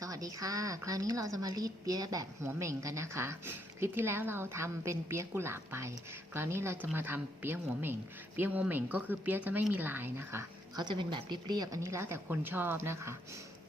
สวัสดีค่ะ คราวนี้เราจะมารีดเปี๊ยะแบบหัวเหม่งกันนะคะ คลิปที่แล้วเราทำเป็นเปี๊ยะกุหลาบไป คราวนี้เราจะมาทำเปี๊ยะหัวเหม่ง เปี๊ยะหัวเหม่งก็คือเปี๊ยะจะไม่มีลายนะคะ เขาจะเป็นแบบเรียบๆ อันนี้แล้วแต่คนชอบนะคะ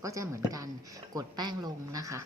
ก็จะเหมือนกัน กดแป้งลงนะคะ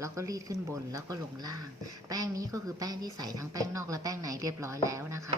แล้วก็รีดขึ้นบนแล้วก็ลงล่าง แป้งนี้ก็คือแป้งที่ใส่ทั้งแป้งนอกและแป้งในเรียบร้อยแล้วนะคะ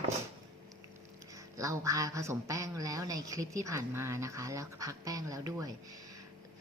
เราพาผสมแป้งแล้วในคลิปที่ผ่านมานะคะ แล้วพักแป้งแล้วด้วย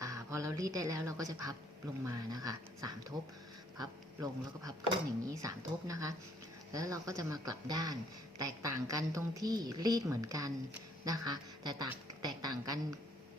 อพอเรารีดได้แล้วเราก็จะพับลงมานะคะสามทบ พับลงแล้วก็พับขึ้นอย่างนี้สามทบนะคะ แล้วเราก็จะมากลับด้าน แตกต่างกันตรงที่รีดเหมือนกันนะคะ แต่แตกแตกต่างกัน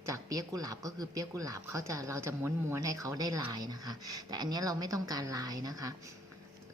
จากเปียกกุหลาบก็คือเปียกกุหลาบเขาจะเราจะม้วนม้วนๆให้เขาได้ลายนะคะ แต่อันนี้เราไม่ต้องการลายนะคะ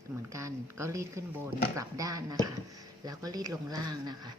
เหมือนกันก็รีดขึ้นบนกลับด้านนะคะ แล้วก็รีดลงล่างนะคะ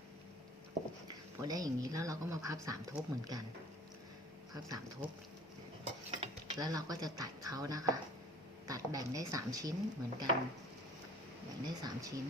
พอได้อย่างนี้แล้วเราก็มาพับสามทบเหมือนกัน พับสามทบ แล้วเราก็จะตัดเขานะคะ ตัดแบ่งได้สามชิ้นเหมือนกัน แบ่งได้สามชิ้น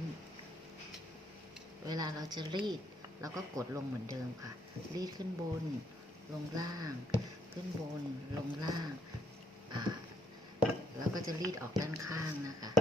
เวลาเราจะรีดเราก็กดลงเหมือนเดิมค่ะ รีดขึ้นบน ลงล่าง ขึ้นบน ลงล่างแล้วก็จะรีดออกด้านข้างนะคะ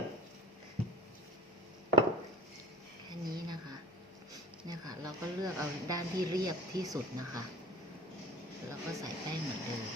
แค่นี้นะคะเนี่ยค่ะ เราก็เลือกเอาด้านที่เรียบที่สุดนะคะ แล้วก็ใส่แป้งเหมือนเดิม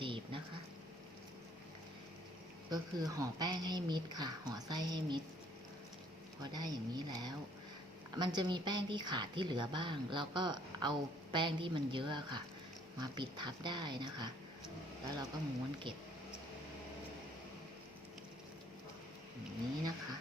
จีบนะคะ ก็คือห่อแป้งให้มิดค่ะ ห่อไส้ให้มิด พอได้อย่างนี้แล้ว มันจะมีแป้งที่ขาดที่เหลือบ้าง เราก็เอาแป้งที่มันเยอะอะค่ะ มาปิดทับได้นะคะ แล้วเราก็ม้วนเก็บอย่างนี้นะคะ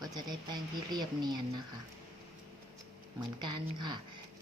ก็จะได้แป้งที่เรียบเนียนนะคะ เหมือนกันค่ะ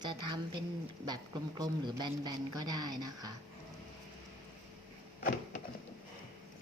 จะทำเป็นแบบกลมๆหรือแบนๆก็ได้นะคะ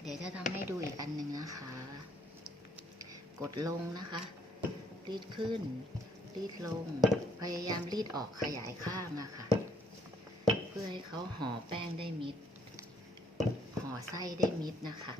เดี๋ยวจะทำให้ดูอีกอันหนึ่งนะคะ กดลงนะคะ รีดขึ้น รีดลง พยายามรีดออกขยายข้างอะค่ะ เพื่อให้เขาห่อแป้งได้มิด ห่อไส้ได้มิดนะคะ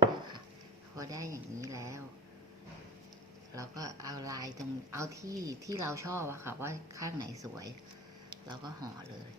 เนี่ยค่ะพอได้อย่างนี้แล้ว เราก็เอาลายตรง เอาที่ที่เราชอบอะค่ะ ว่าข้างไหนสวย เราก็ห่อเลย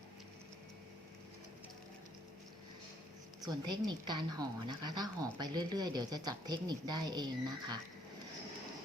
ส่วนเทคนิคการห่อนะคะ ถ้าห่อไปเรื่อย ๆ เดี๋ยวจะจับเทคนิคได้เองนะคะ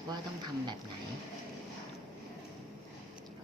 ว่าต้องทำแบบไหน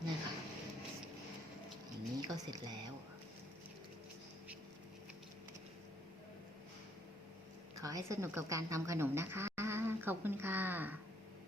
นี่ค่ะอย่างนี้ก็เสร็จแล้วขอให้สนุกกับการทำขนมนะคะ ขอบคุณค่ะ